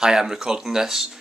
Hi, I'm recording this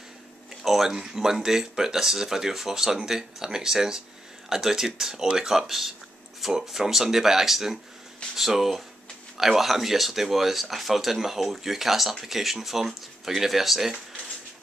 on Monday, but this is a video for Sunday, if that makes sense. I deleted all the clips for, from Sunday by accident, so I, what happened yesterday was I filled in my whole UCAS application form for university.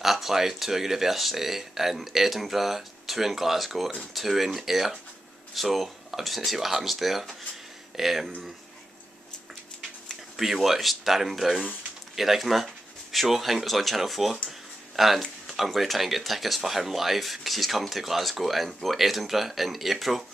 I applied to a university in Edinburgh, two in Glasgow and two in Ayr, so I'll just need to see what happens there. Um, we watched Derren Brown Enigma show, I think it was on Channel 4, and I'm going to try and get tickets for him live because he's coming to Glasgow and well, Edinburgh in April,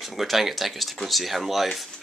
so I'm going to try and get tickets to go and see him live.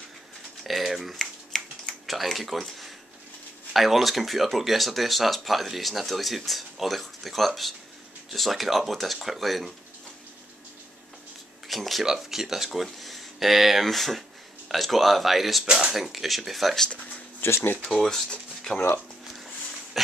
Um, try and keep going. Ilana's computer broke yesterday, so that's part of the reason I deleted all the, the clips, just so I can upload this quickly and we can keep up keep this going. Um, it's got a virus, but I think it should be fixed. Just made toast coming up.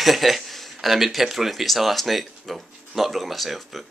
and I made pepperoni pizza last night. Well, not really myself, but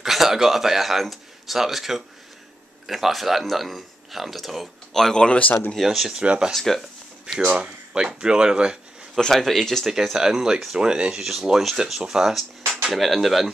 I got, I got a bit of hand, so that was cool. And apart from that, nothing happened at all. Oh, Lorna was standing here and she threw a biscuit, pure, like really, really. We were trying for ages to get it in, like throwing it, and then she just launched it so fast, and it went in the bin.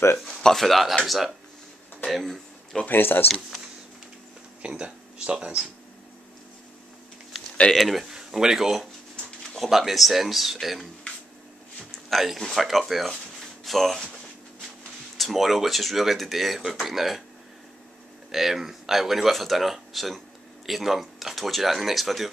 But apart from that, that was it. Um, oh, Penny's dancing. Kinda. Stop dancing. Uh, anyway, I'm gonna go hope that made sense. Um, and you can click up there for tomorrow, which is really the day, look like now. Um, I'm going to go out for dinner soon, even though I'm, I've told you that in the next video.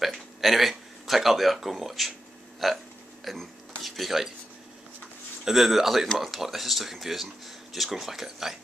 But anyway, click up there, go and watch it, and you can be like, I like the talk, this is so confusing, just go and click it, bye.